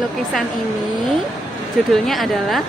lukisan ini judulnya adalah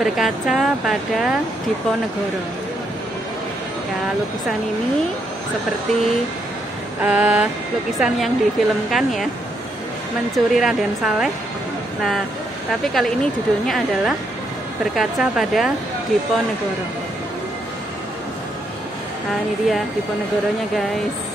berkaca pada Diponegoro. Ya, lukisan ini seperti uh, lukisan yang difilmkan ya, mencuri Raden Saleh. Nah, tapi kali ini judulnya adalah berkaca pada Diponegoro. Nah, ini dia Diponegoronya guys.